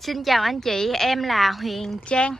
Xin chào anh chị, em là Huyền Trang.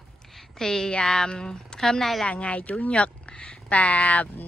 Thì à, hôm nay là ngày Chủ nhật và ừ,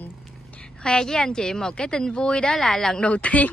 khoe với anh chị một cái tin vui đó là lần đầu tiên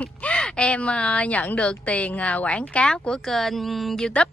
em à, nhận được tiền à, quảng cáo của kênh YouTube.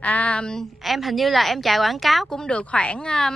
À, em hình như là em chạy quảng cáo cũng được khoảng à,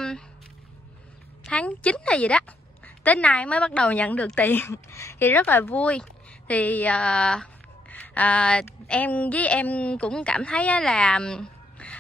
tháng 9 hay gì đó. Tới nay mới bắt đầu nhận được tiền thì rất là vui. Thì à, à, em với em cũng cảm thấy là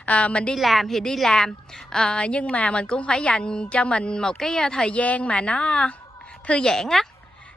à, mình đi làm thì đi làm. À, nhưng mà mình cũng phải dành cho mình một cái thời gian mà nó thư giãn á.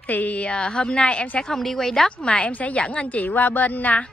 Thì à, hôm nay em sẽ không đi quay đất mà em sẽ dẫn anh chị qua bên à,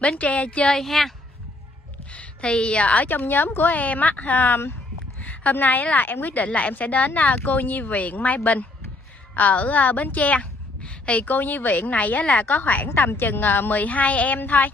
bến tre chơi ha. Thì à, ở trong nhóm của em á à, hôm nay là em quyết định là em sẽ đến à, cô nhi viện Mai Bình ở à, Bến Tre thì cô nhi viện này á, là có khoảng tầm chừng ờ, 12 em thôi.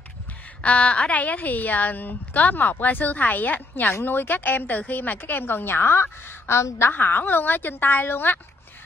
À, ở đây á, thì à, có một à, sư thầy á, nhận nuôi các em từ khi mà các em còn nhỏ à, đỏ hỏn luôn á trên tay luôn á.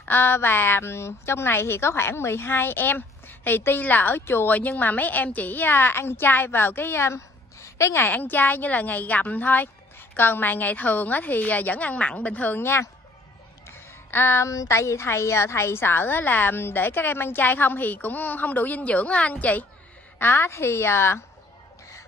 À, và trong này thì có khoảng 12 em. Thì tuy là ở chùa nhưng mà mấy em chỉ à, ăn chay vào cái à, cái ngày ăn chay như là ngày gầm thôi. Còn mà ngày thường á, thì à, vẫn ăn mặn bình thường nha à, tại vì thầy ờ, thầy sợ là để các em ăn chay không thì cũng không đủ dinh dưỡng á anh chị. Đó thì à,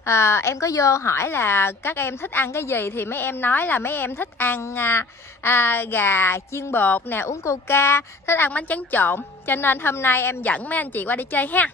à, em có vô hỏi là các em thích ăn cái gì thì mấy em nói là mấy em thích ăn à, à, gà chiên bột nè uống coca thích ăn bánh tráng trộn. Cho nên hôm nay em dẫn mấy anh chị qua đi chơi ha.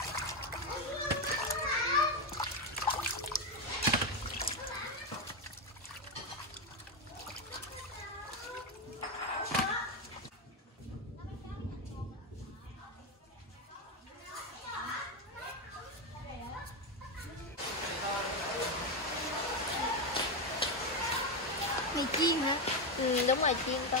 Ngoài đúng rồi chiên con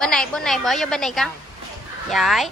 bên này bên này bỏ vô bên này con. Giỏi.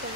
so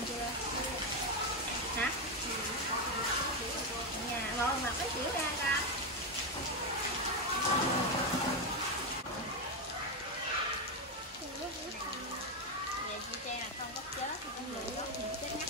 bụng chưa? Hả? Ừ. Nhà ngon mà cái chịu ra ra vậy chị tre là không gốc chết thì con lựa gốc những chết ngắt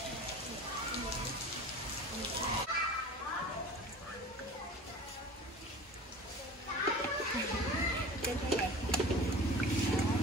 trên thế này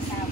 sao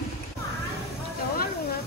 Chỗ luôn hả?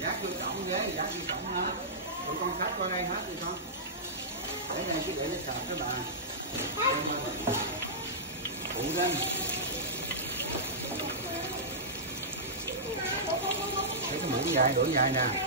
Dắt vô cổng ghế dắt vô cổng hết. Tụi con khách qua đây hết đi con. Để đây chứ để nó sợ các bà phụ lên để cái muỗng dài đuổi dài nè.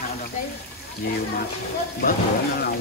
Sao đâu. Nhiều mà. Bớt bữa nó lâu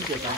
chín chưa con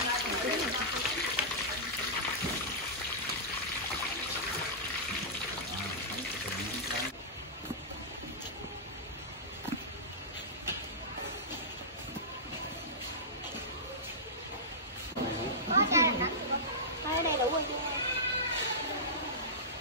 đây đủ rồi chưa?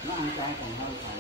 nó ăn cay còn hơn thầy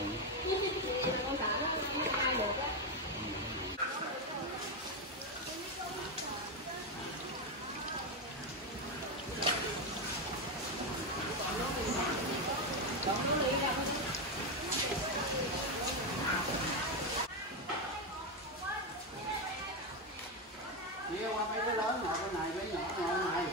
chia qua mấy cái lớn ngồi cái này mấy nhỏ ngồi cái này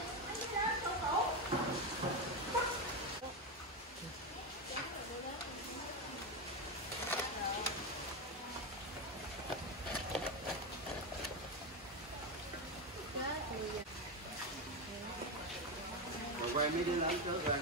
rồi lớn trước rồi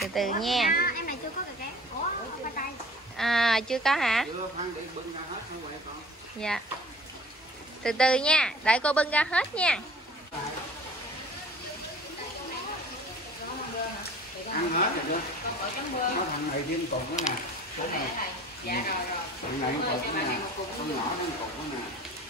từ từ nha. À, em này chưa có cà rán. À, chưa có hả? Chưa phan để bưng ra hết không vậy con dạ. Từ từ nha đợi cô bưng ra hết nha. Ăn hết rồi. Chưa có thằng này thêm cục nữa nè. Thằng này thằng này cục nữa nè con nhỏ nó cục nữa nè.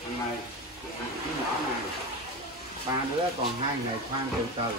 Thằng này. thằng cái nhỏ này ba đứa còn hai người khoan từ từ.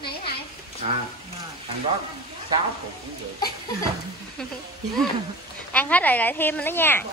Này này. à thằng đó sáu cục cũng được. Ăn hết rồi lại thêm nữa nha.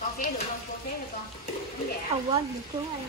Con kéo được không? Cô kéo được con Không quên được xuống đây.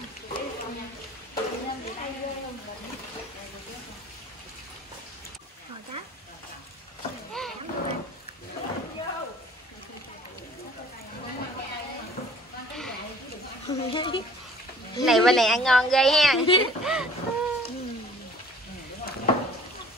Này, bên này ăn ngon ghê ha.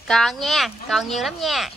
Còn nha, còn nhiều lắm nha.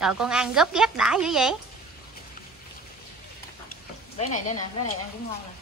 Trời, con ăn gấp ghép đã dữ vậy? Cái này đây nè cái này ăn cũng ngon nè.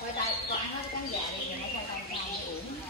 Khoai tây con ăn hết cắn già đi rồi nó tây sao nó uổng.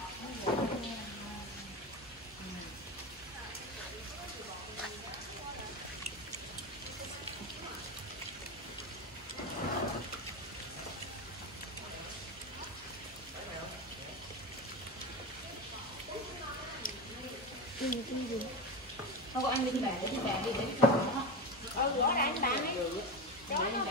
Không có ăn lên bàn để trên bàn đi để cho nó ừ bỏ ra trên bàn đi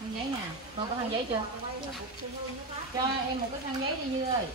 khăn giấy nè. Con có khăn giấy chưa? Cho em một cái khăn giấy đi như ơi.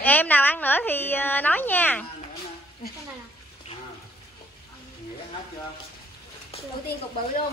Em nào ăn nữa thì ờ, nói nha. Đầu tiên cục bự luôn.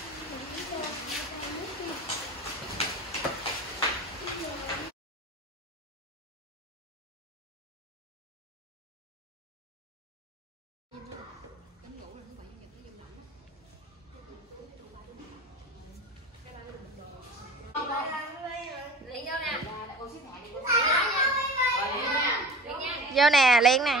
vô nè liền nè.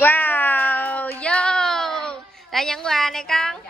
Wow, vô. Đã nhận quà này con.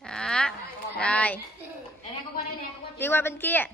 Đó, rồi. Đi qua bên kia.